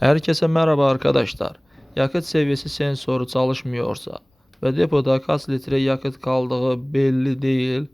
Herkese merhaba arkadaşlar. Yakıt seviyesi sensoru çalışmıyorsa ve depoda kaç litre yakıt kaldığı belli değil,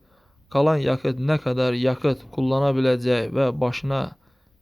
kalan yakıt ne kadar yakıt kullanabileceği ve başına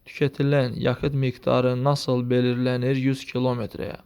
tüketilen yakıt miktarı nasıl belirlenir 100 kilometreye?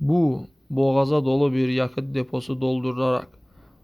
Bu, boğaza dolu bir yakıt deposu doldurarak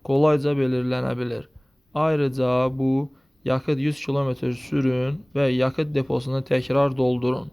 kolayca belirlenebilir. Ayrıca bu, yakıt 100 kilometre sürün ve yakıt deposunu tekrar doldurun.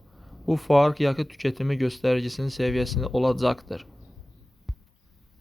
Bu fark yakıt tüketimi göstergesinin seviyesinde olacaktır.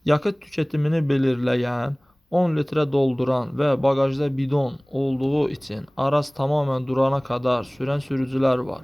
Yakıt tüketimini belirleyen, 10 litre dolduran ve bagajda bidon olduğu için Aras tamamen durana kadar süren sürücüler var.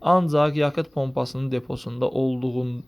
Ancak yakıt pompasının deposunda olduğu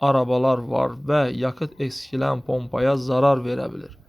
arabalar var ve yakıt eskilen pompaya zarar verebilir.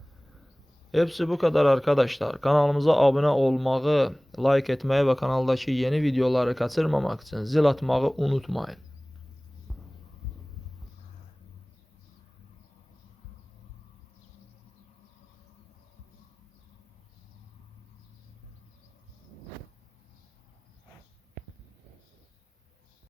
Hepsi bu kadar arkadaşlar. Kanalımıza abone olmağı, like etmeyi ve kanaldaki yeni videoları kaçırmamak için zil atmağı unutmayın.